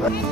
Early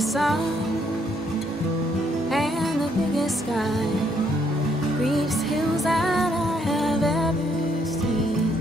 sun and the biggest sky reefs hills that I have ever seen.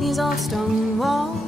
These old stone walls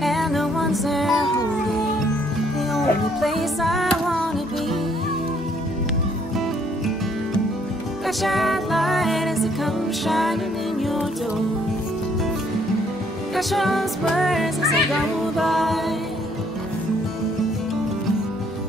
and the ones they're holding, the only place I wanna be. Flashlight light as it comes shining in your door. Precious words as they go by.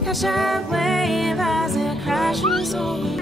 Catch that wave as it crashes over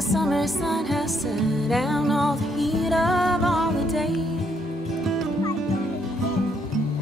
the summer sun has set down all the heat of all the day.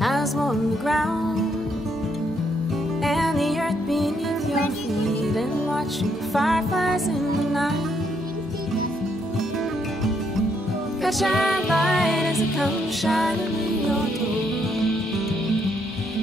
Has warmed the ground and the earth beneath your feet and watching the fireflies in the night. Catch that light as it comes shining in your door.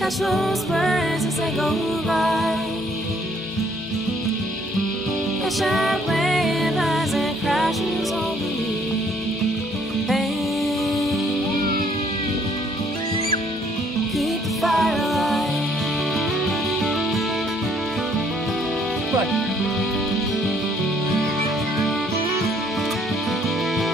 Catch those words as they go by. Catch that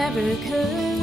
Never could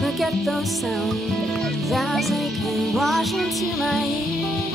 forget those sounds as they came washing to my ears.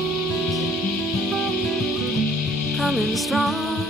Coming strong,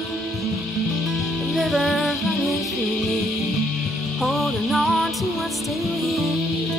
the river running through me, holding on to what's still here.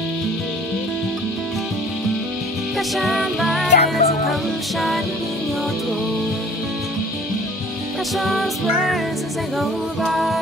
As it comes shining in your door. Catch those words as they go by.